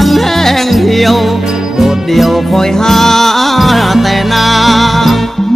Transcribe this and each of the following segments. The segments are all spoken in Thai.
วันแห้งเหี่ยว โดดเดี่ยวคอยหาแต่นา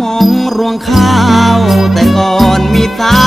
มองรวงข้าว แต่ก่อนมีสา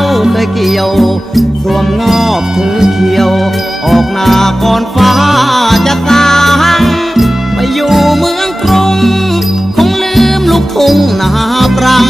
วเคยเกี่ยว สวมงอบถือเขียว ออกหน้าก่อนฟ้าจะสางไปอยู่เมืองกรุง คงลืมลูกทุ่งนาปรัง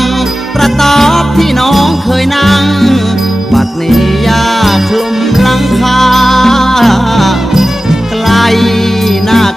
ประตอบที่น้องเคยนั่ง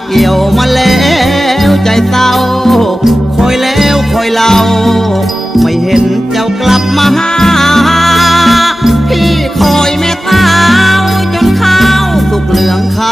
เกี่ยวมาแล้วใจเศร้า คอยแล้วคอยเล่า ไม่เห็นเจ้ากลับมาหา พี่คอยแม่สาจนข้าวสุกเหลืองคา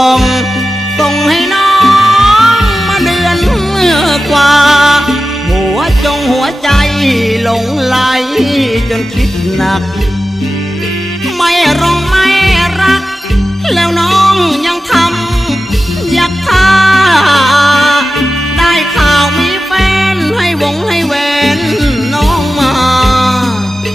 ซองส่งให้น้องมาเดือนกว่า หัวจงหัวใจหลงไหลจนคิดหนัก ไม่รองไม่รัก แล้วน้องยังทำอยากท่าได้ข่าวมีแฟนให้วงให้แหวนน้องมา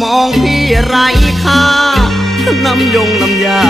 มองพี่ไรค่าน้ำยงน้ำยา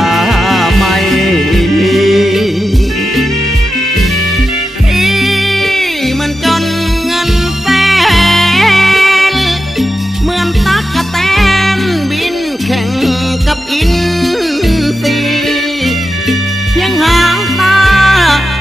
ที่มันจนเงินแสนเหมือนตักกะแตนบินแข่งกับอินทรีเพียงหางตา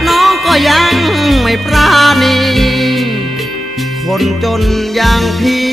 น้องก็ยังไม่ปราณี คนจนอย่างพี่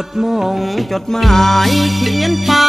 จดมงจดหมายเขียนป้า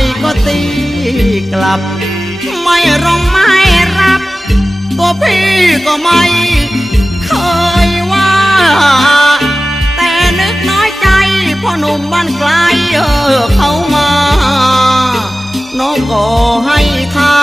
ยก็ตีกลับ ไม่ร้องไม่รับ ตัวพี่ก็ไม่เคยว่า แต่นึกน้อยใจพ่อหนุ่มบ้านไกลเออเขามา น้องก็ให้ท่า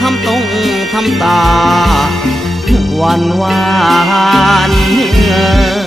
ทำตรงทำตา วันวานแม่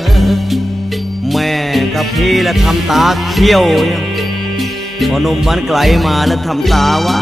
กับพี่และทำตาเขี้ยวพอหนุ่มบ้านไกลมาแล้วทำตาหวา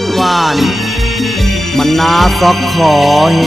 นหวาน มันนาซอกคอเฮ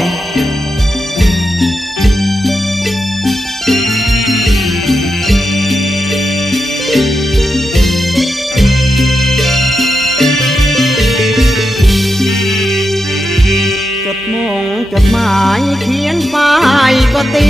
จดมงจดหมายเขียนป้ายก็ตี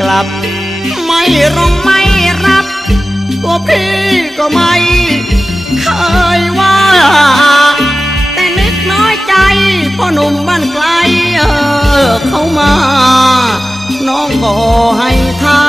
กลับ ไม่ร้องไม่ ตัวพี่ก็ไม่เคยว่า แต่นึกน้อยใจพ่อหนุ่มบ้านไกลเออเข้ามา น้องก็ให้ท่า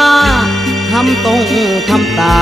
ทำตรงทำตา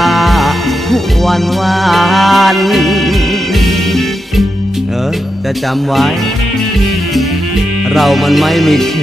หวันหวานเออจะจำไว้ เรามันไม่มีเข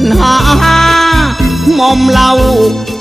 นหา มอมเหล่า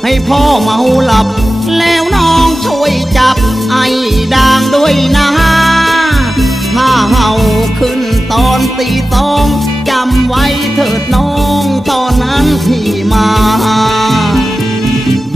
ให้พ่อเมาหลับ แล้วน้องช่วยจับไอ้ด่างด้วยนะถ้าเห่าขึ้นตอนตีสองจำไว้เถิดน้องตอนนั้นที่มา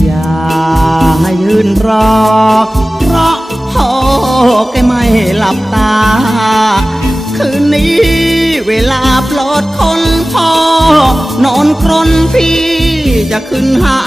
อย่าให้ยืนรอ เพราะพ่อแกไม่หลับตา คืนนี้เวลา ลอดคนพ่อนอนกรนพี่จะขึ้นหา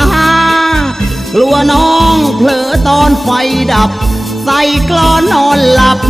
กลัวน้องเผลอตอนไฟดับ ใส่กลอนนอนหลับ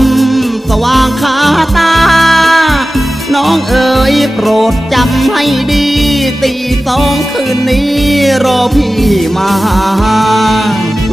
สว่างคาตา น้องเอ๋ยโปรดจำให้ดี ตีสองคืนนี้รอพี่มา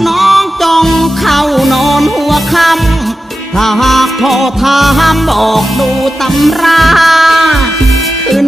น้องจงเข้านอนหัวค่ำถ้าหากพ่อทามบอกดูตำรา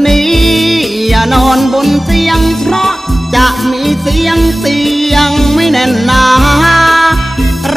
นี้ อย่านอนบนเตียงเพราะจะมีเสียงเสียงไม่แน่นหนา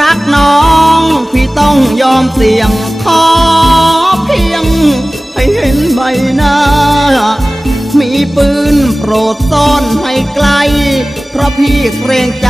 รักน้องพี่ต้องยอมเสี่ยงขอเพียง ให้เห็นใบหน้า มีปืนโปรดซ่อนให้ไกล เพราะพี่เกรงใจ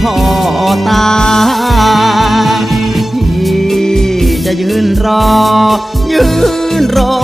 พ่อตาพี่จะยืนรอ ยืนรอ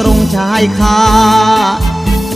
ตรงชายคา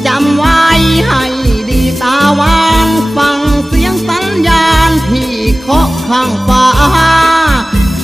จำไว้ให้ดีตาวานฟังเสียงสัญญาณที่เคาะข้างฟ้า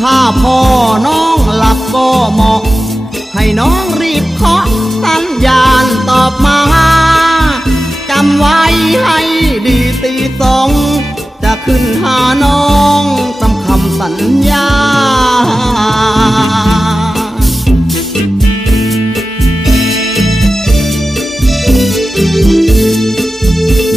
ถ้าพ่อน้องหลับก็เหมาะ ให้น้องรีบเคาะสัญญาณตอบมาจำไว้ให้ดีตีสองจะขึ้นหาน้องตามคำสัญญา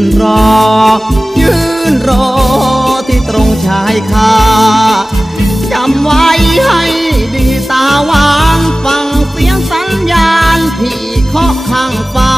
นรอ ยืนรอที่ตรงชายคาจำไว้ให้ดีตาวางฟังเสียงสัญญาณพี่เคาะข้างฟ้า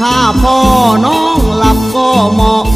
ถ้าพ่อน้องหลับก็เหมาะ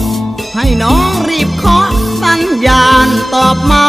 ให้น้องรีบเคาะสัญญาณตอบมา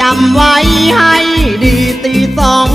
จำไว้ให้ดีตีสอง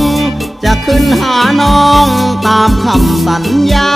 จะขึ้นหาน้องตามคำสัญญา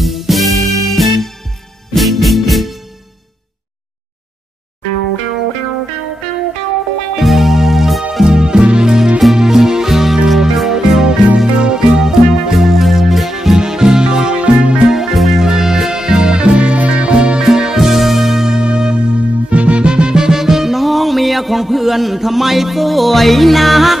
วยนัก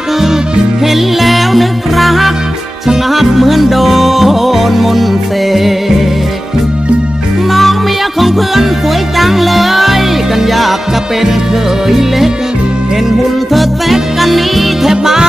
เห็นแล้วนึกรักชะงักเหมือนโดนมนต์เสกน้องเมียของเพื่อนสวยจังเลย กันอยากจะเป็นเคยเล็ก เห็นหุ่นเธอแตกกันนี้แทบบ้า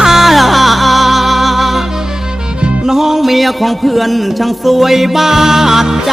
น้องเมียของเพื่อนช่างสวยบาดใจ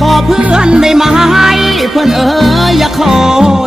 ขอเพื่อนได้ไหมเพื่อนเอ๋ยอย่าคอ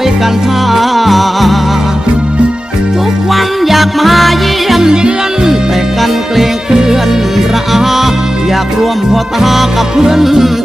ยกันท่า ทุกวันอยากมาเยี่ยมเยือน แต่กันเกรงเพื่อนระอา อยากร่วมพ่อตากับเพื่อน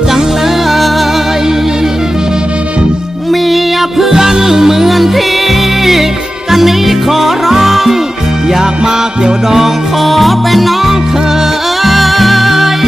จังเลยเมียเพื่อนเหมือนที่กันนี้ขอร้อง อยากมาเกี่ยวดองขอเป็นน้องเคย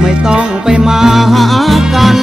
ไม่ต้องไปมาหากัน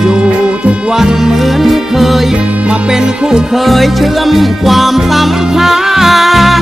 อยู่ วันเหมือนเคย มาเป็นคู่เคยเชื่อมความสัมพั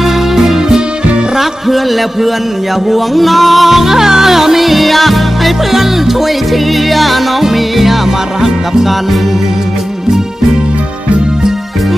นธ์รักเพื่อนแล้วเพื่อนอย่าห่วงน้องเออเมียให้เพื่อนช่วยเชียร์น้องเมียมารักกับกัน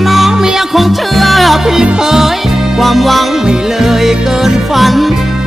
น้องเมียคงเชื่อพี่เคย ความหวังไม่เลยเกินฝัน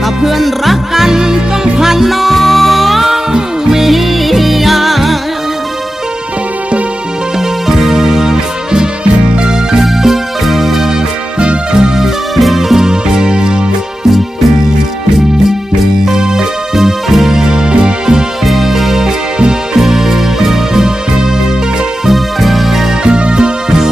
ถ้าเพื่อนรักกันต้องพันน้อง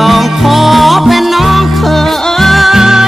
ดองขอเป็นน้องเค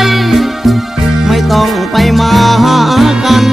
ย ไม่ต้องไปมาหากัน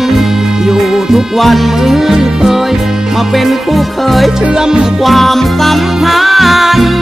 อยู่ทุกวันเหมือนเคย มาเป็นคู่เคยเชื่อมความสัมพันธ์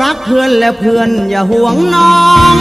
รักเพื่อนและเพื่อนอย่าห่วงน้อง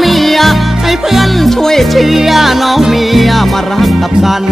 เมียให้เพื่อนช่วยเชียร์น้องเมียมารักกับกัน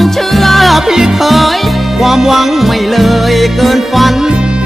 งเมียคงเชื่อพี่เคย ความหวังไม่เลยเกินฝัน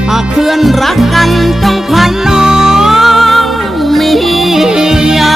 หากเพื่อนรักกันต้องพันน้องมียา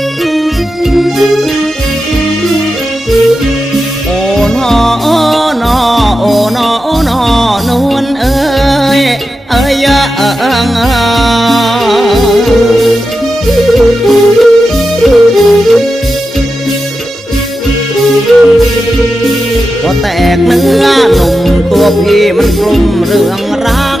พี่มันกลุ่มเรื่องรัก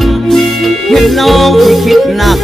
เห็นน้องที่คิดหนัก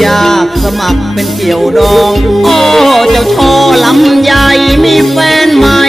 อยากสมัครเป็นเกี่ยวดอง โอ้เจ้าช่อลำใหญ่มีแฟนใหม่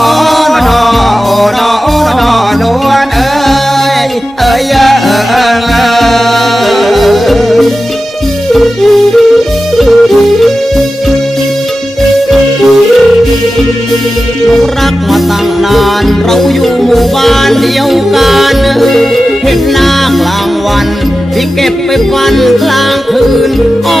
ไปฟันกลางคืนอ้อ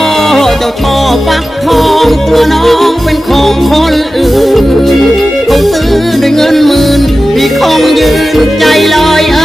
เจ้าชอบฟักทองตัวน้องเป็นของคนอื่นเขาซื้อด้วยเงินหมื่นพี่คงยืนใจลอยเอ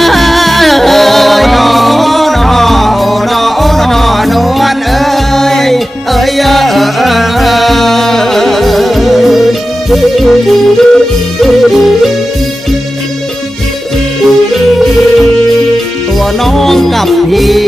โอ้ยนอโอ้นอโอ้นอนวลเอ้ยเอ้ยเอ้ยเอ้ยเอ้ยตัวน้องกับพี่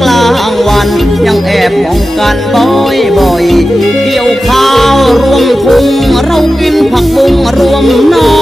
กลางวัน ยังแอบมองกันบ่อยบ่อยๆเกี่ยวข้าวรวมทุงเรากินผักบุ้งรวมน้อ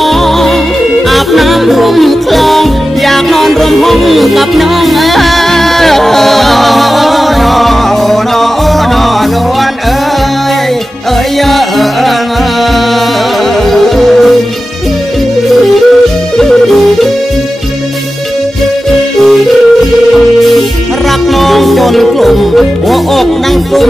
งอาบน้ำรวมคลอง อยากนอนรวมห้องกับน้อง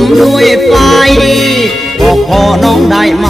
มด้วยไฟบอกพ่อน้องได้ไหม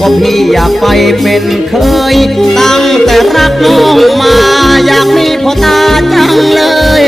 ว่าพี่อยากไปเป็นเคย ตั้งแต่รักน้องมา อยากมีพ่อตาจังเลย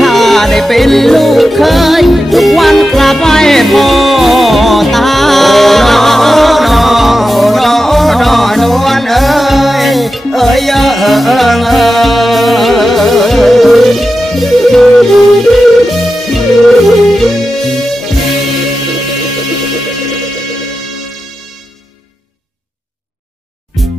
ถ้าได้เป็นลูกเคย ทุกวันกลับไปพ่อตาโอ้นอโอ้นอโอ้นอนเอ้ยเอ้ยเอ้ยเอ้ยเอ้ย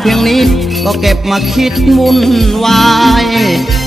เพียงนิดก็เก็บมาคิดมุ่นวาย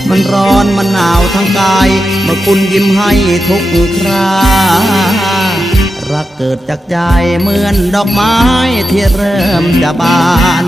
มันร้อนมันหนาวทั้งกาย เมื่อคุณยิ้มให้ทุกครารักเกิดจากใจเหมือนดอกไม้ที่เริ่มจะบาน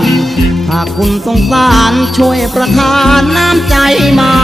หากคุณสงสารช่วยประทานน้ำใจมา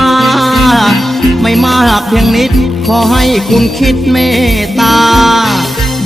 ไม่มากเพียงนิด ขอให้คุณคิดเมตตา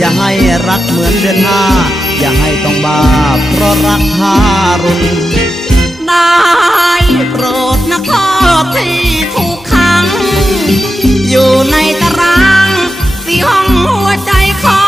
อย่าให้รักเหมือนเดือนห้า อย่าให้ต้องบาปเพราะรักทารุณได้โปรดนะขอที่ถูกขัง อยู่ในตารางสี่ห้องหัวใจขอ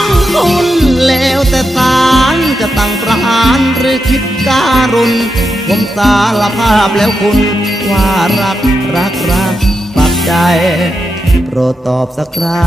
งคุณแล้วแต่ศาลจะตั้งประหารหรือคิดการุณ ผมสารภาพแล้วคุณว่ารักรักรักปักใจ โปรดตอบสักครา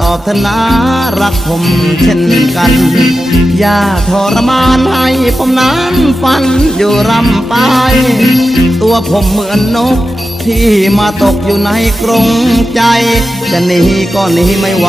ตอบธนารักผมเช่นกัน อย่าทรมานให้ผมนั้นฝันอยู่รำไป ตัวผมเหมือนนกที่มาตกอยู่ในกรงใจ จะหนีก็หนีไม่ไหว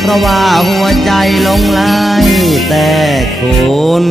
เพราะว่าหัวใจลงไหลแต่คุณ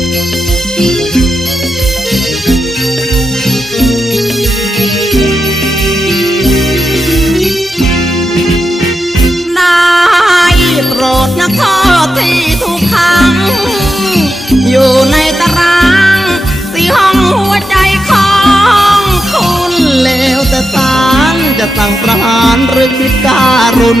จะสั่งประหารหรือคิดการุณ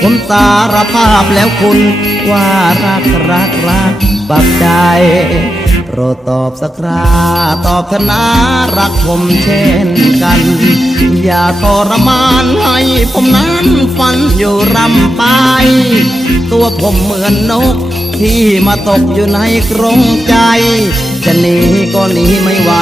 ผมสารภาพแล้วคุณว่ารักรักรักปักใจโปรดตอบสักคราตอบธนารักผมเช่นกัน อย่าทรมานให้ผมนั้นฝันอยู่รำไป ตัวผมเหมือนนกที่มาตกอยู่ในกรงใจ จะหนีก็หนีไม่ไหว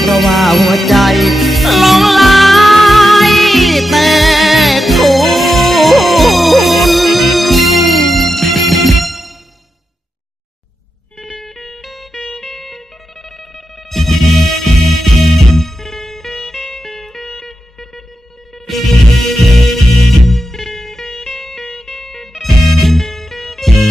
เพราะว่าหัวใจหลง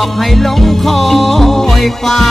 อกให้ลงคอยฟ้า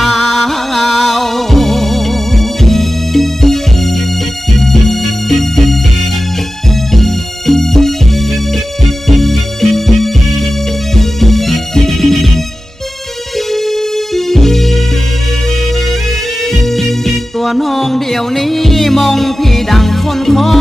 ตัวน้องเดียวนี้มองพี่ดังคนขอ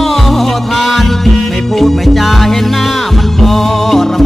ทาน ไม่พูดไม่จาเห็นหน้ามันทรมานความ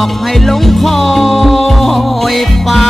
อกให้ลงคอยฟ้า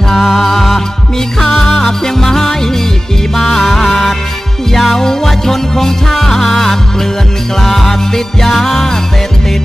ชา มีค่าเพียงไม้กี่บาท เยาวชนของชาติเกลื่อนกลาดติดยาเสพติด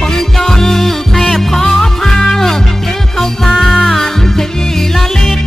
คนจนแทบขอทานหรือข้าวสารทีละลิตร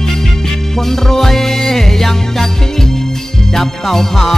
คนรวยยังจะคิด จับเต่าเผา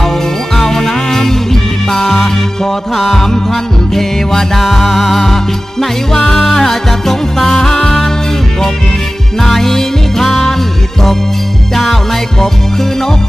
เอาน้ำตา ขอถามท่านเทวดา ไหนว่าจะสงสาร กบ ในนิทานอิตบเจ้าในกบคือนก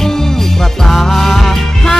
กระตาห้า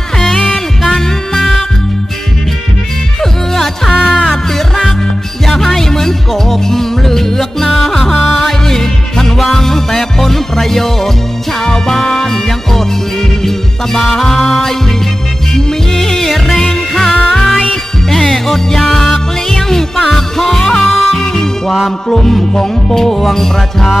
ของปวงประชา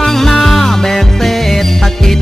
ตั้งหน้าแบกเศรษฐกิจ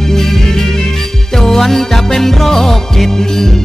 จวนจะเป็นโรคจิต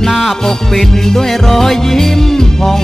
หน้าปกปิดด้วยรอยยิ้มผ่อง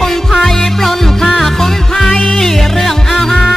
คนไทยปล้นค่าคนไทย เรื่องอาหา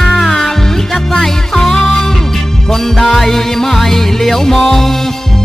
รจะใส่ท้อง คนใดไม่เหลียวมอง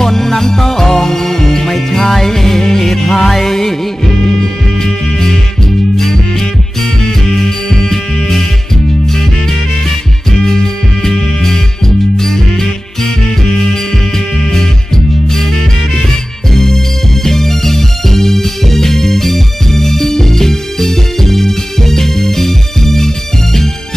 คนนั้นต้องไม่ใช่ไทย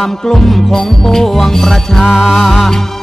ความกลุ่มของปวงประชา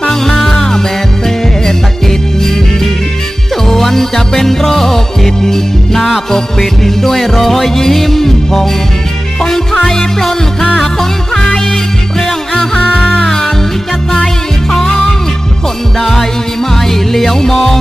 ตั้งหน้าแบกเศรษฐกิจจวนจะเป็นโรคจิต หน้าปกปิดด้วยรอยยิ้มผ่อง คนไทยปล้นค่าคนไทย เรื่องอาหารจะใส่ท้อง คนใดไม่เหลียวมอง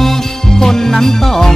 คนนั้นต้อง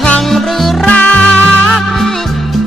ชังหรือรัก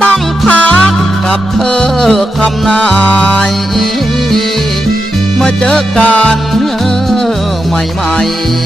ต้องพักกับเธอคำนายเมื่อเจอกันใหม่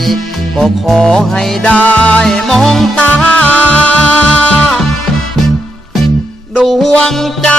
ๆ ก็ขอให้ได้มองตา ดวงใจ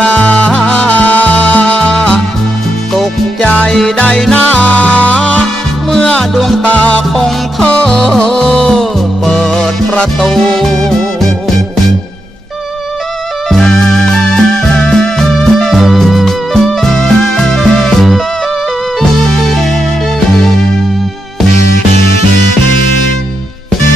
ลาตกใจได้นาเมื่อดวงตาของเธอเปิดประตู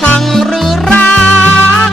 ชังหรือรัก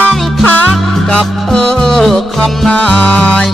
ต้องทักกับเธอคำนาย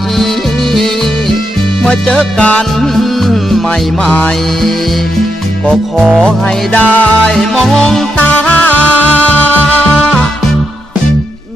เมื่อเจอกันใหม่ๆ ก็ขอให้ได้มองตา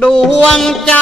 ดวงใจ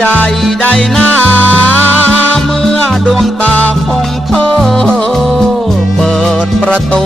ใจได้หน้า เมื่อดวงตาของเธอ เปิดประตู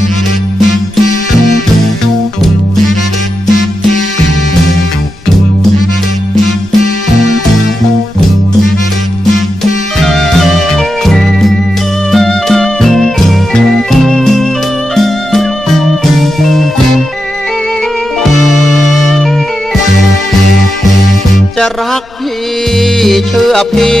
เชื่อพี่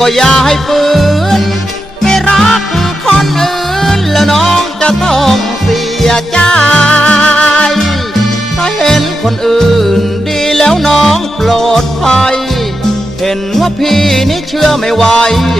ก็อย่าให้ฝืนไม่รักคนอื่นแล้วน้องจะต้องเสียใจ ถ้าเห็นคนอื่นดีแล้วน้องปลอดภัย เห็นว่าพี่นี่เชื่อไม่ไหว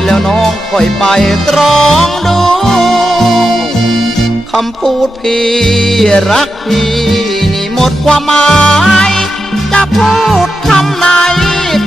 แล้วน้องค่อยไปตรองดูคำพูดพี่รักพี่นี่หมดความหมาย จะพูดคำไหน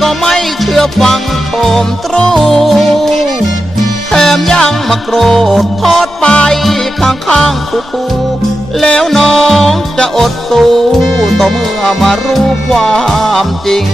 ก็ไม่เชื่อฟังโถมตรูแถมยังมาโกรธโทษไปข้างข้างคูคูแล้วน้องจะอดสู้ต่อเมื่อมารู้ความจริง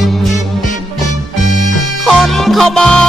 คนเขาบอ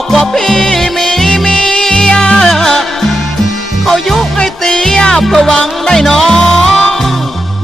กว่าพี่มีเมียเขายุให้เตี้ยเพื่อหวังได้น้อง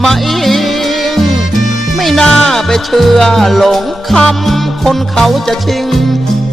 มาอิง ไม่น่าไปเชื่อหลงคำคนเขาจะชิง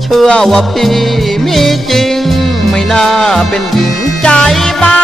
เชื่อว่าพี่มีจริง ไม่น่าเป็นหญิงใจบ้า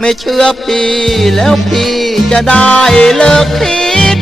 ไม่เชื่อพี่แล้วพี่จะได้เลิกคิด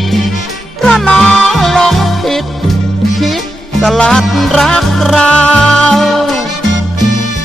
เพราะน้องหลงผิด คิดสลัดรักเรา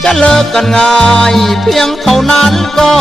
จะเลิกกันง่าย เพียงเท่านั้นก็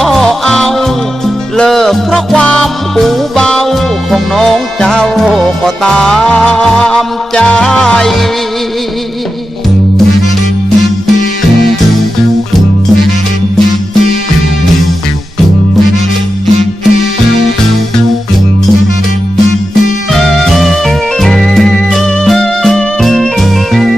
เอา เลิกเพราะความปูเบาของน้องเจ้าก็ตามใจ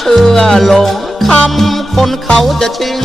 เชื่อหลงคำคนเขาจะชิง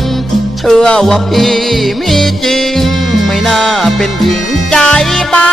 เชื่อว่าพี่มีจริง ไม่น่าเป็นหญิงใจบ้า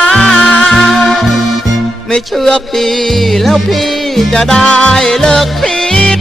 ไม่เชื่อพี่แล้วพี่จะได้เลิกคิด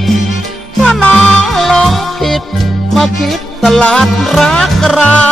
เพราะน้องหลงผิด มาคิดตลาดรักเรา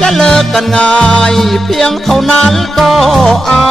จะเลิกกันง่ายเพียงเท่านั้นก็เอา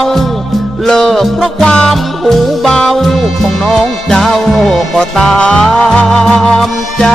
เลิกเพราะความหูเบา ของน้องเจ้าก็ตามใจ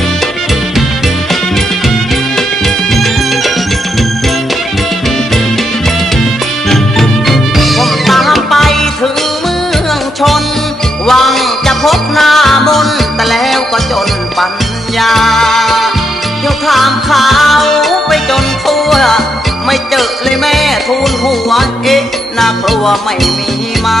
น่ากลัวไม่มีมา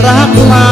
มี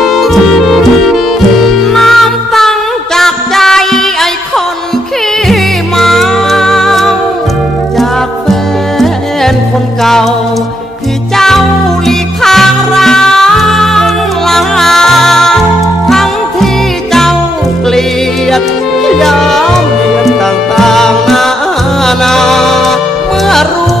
la.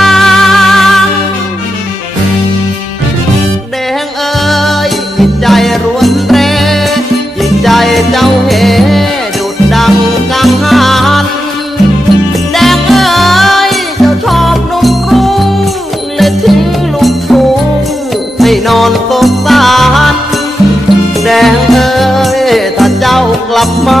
งเอ้ยถ้าเจ้ากลับมา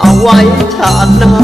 เอาไว้ชาติหน้า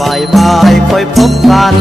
บ่ายบ่ายค่อยพบกัน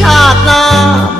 ชาติหน้า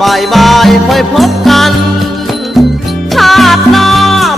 บ่ายบ่ายค่อยพบกัน ชาติหน้า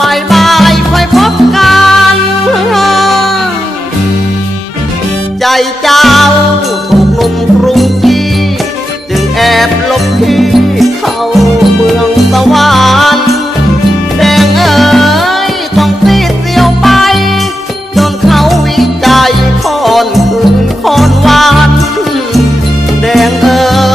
บ่ายบ่ายค่อยพบกัน ใจเจ้า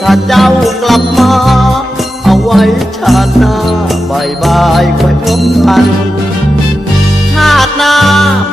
ถ้าเจ้ากลับมา เอาไว้ชาติหน้าบ่ายบ่ายค่อยพบกัน ชาติหน้า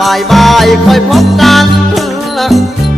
บ่ายบ่ายค่อยพบกัน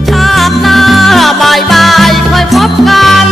ชาติหน้าบ่ายบ่ายค่อยพบกัน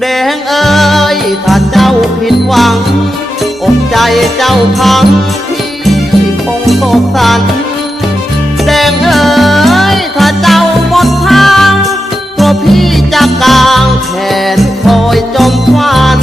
แดงเอ้ยถ้าเจ้าผิดหวังอกใจเจ้าพังพี่คงโศกศัลย์แดงเอ้ยถ้าเจ้าหมดทาง จะกางแขนคอยจอมขวัญ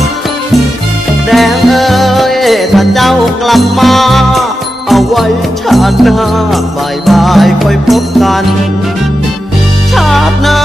แดงเอ้ยถ้าเจ้ากลับมา เอาไว้ชาติหน้าบ่ายบ่ายค่อยพบกัน ชาติหน้า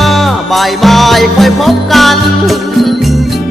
บ่ายบ่ายค่อยพบกัน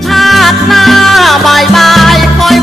ชาติหน้าบ่ายบ่ายค่อย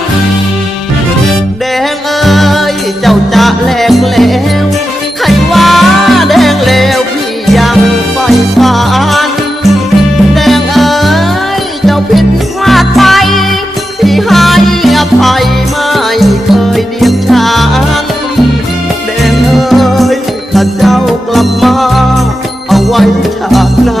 ว้ชาติหน้า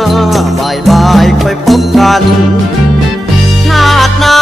บายบายค่อยพบกัน ชาติหน้า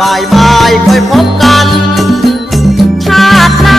บายบายค่อยพบกัน ชาติหน้า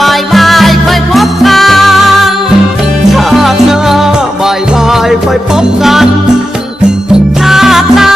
บายบายค่อยพบกัน ชาติหน้าบายบายค่อยพบกัน ชาติหน้า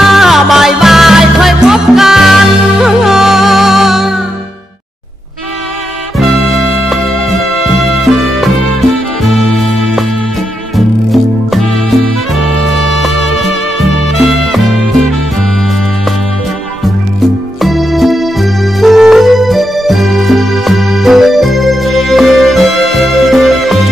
บายบายค่อยพบกัน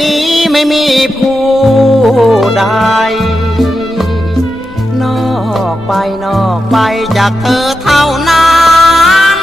นี้ไม่มีผู้ใด นอกไปนอกไปจากเธอเท่านั้น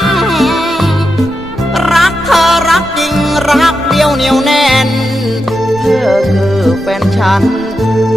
รักเธอรักจริงรักเดียวเหนียวแน่น เธอคือแฟนฉัน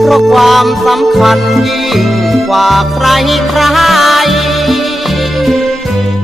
เพราะความสำคัญยิ่งกว่าใครใคร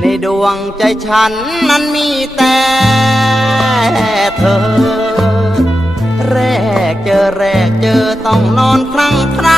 ในดวงใจฉันนั้นมีแต่เธอ กเจอแรกเจอต้องนอนครั้งคร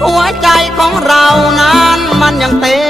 หัวใจของเรานั้นมันยังเต้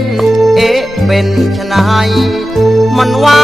น เอ๊ะเป็นชะไหนมันว่า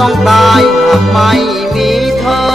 ต้องตายหากไม่มีเธอ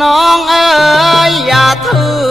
น้องเอ๋ยอย่าถือ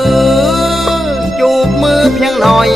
จูบมือเพียงหน่อย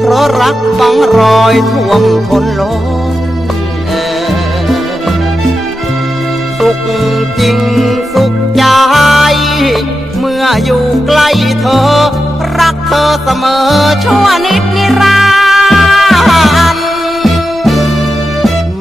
เพราะรักฝังรอยท่วมทนล้น อยู่ใกล้เธอ รักเธอเสมอชั่วนิดนิรันดร์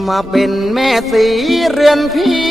มาเป็นแม่สีเรือนพี่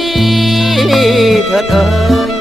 เถิดเอ่ย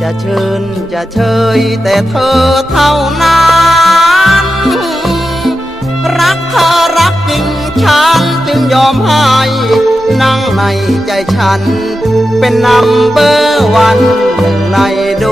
จะเชิญจะเชยแต่เธอเท่านั้นรักเธอรักจริงฉันจึงยอมให้ นั่งในใจฉัน เป็นนัมเบอร์วันหนึ่งในด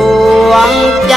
วงใจ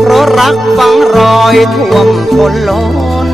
เพราะรักฝังรอยท่วมทนล้น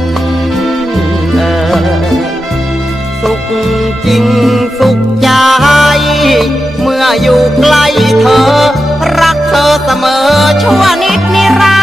สุขจริงสุขใจ เมื่ออยู่ใกล้เธอ รักเธอเสมอชั่วนิดนิรั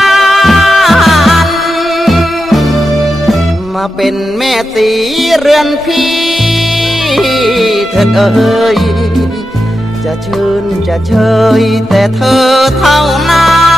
นดร์มาเป็นแม่สีเรือนพี่เถิดเอ่ยจะชื่นจะเชยแต่เธอเท่านั้น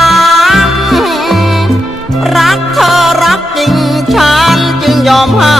รักเธอรักจริงฉันจึงยอมให้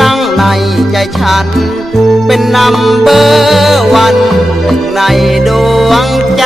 นั่งในใจฉัน เป็นนัมเบอร์วันหนึ่งในดวงใจ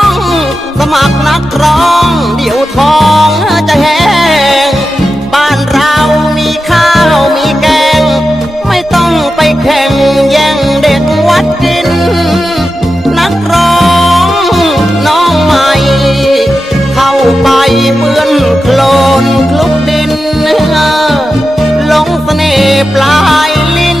ปลายลิ้น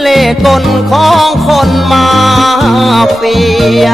เล่ห์กลของคนมาเฟีย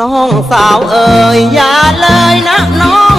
น้องสาวเอ่ยอย่าเลยนะน้อง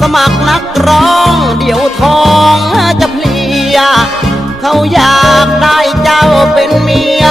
สมัครนักร้องเดี๋ยวทองจะเพลีย เขาอยากได้เจ้าเป็นเมีย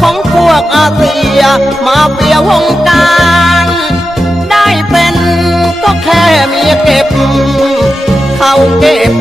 ของพวกอาเซียมาเปียวงการ เป็นก็แค่เมียเก็บ เขาเก็บ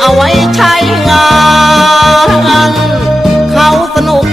เอาไว้ใช้งาน เขาสนุก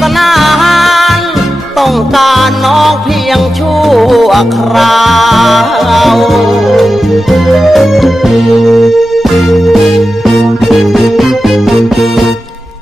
สนาน ต้องการน้องเพียงชั่วคราว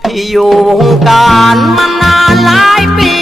พี่อยู่วงการมานานหลายปี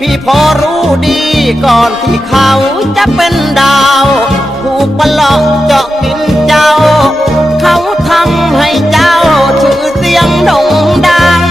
พี่พอรู้ดีก่อนที่เขาจะเป็นดาว กประหลอกเจาะกินเจ้า เขาทำให้เจ้าชื่อเสียงโด่งดัง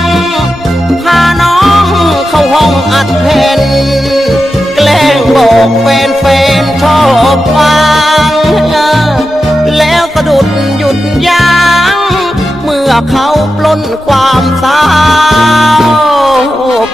พาน้องเข้าห้องอัดเพนแกล้งบอกแฟนแฟนๆชอบฟังแล้วสะดุดหยุดยั้งเมื่อเขาปล้นความสาว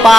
ไป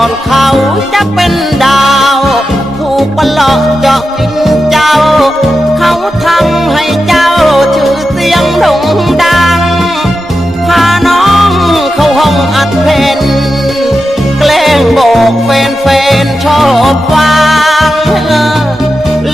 อนเขาจะเป็นดาว ถูกปลอกเจาะกินเจ้า เขาทำให้เจ้าชื่อเสียงโด่งดัง พาน้องเข้าห้องอัดเพนแกล้งบอกแฟนแฟนๆชอบฟัง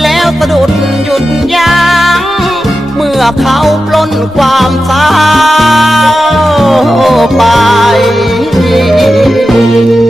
แล้วสะดุดหยุดยั้งเมื่อเขาปล้นความสาวไปจ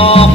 Oh.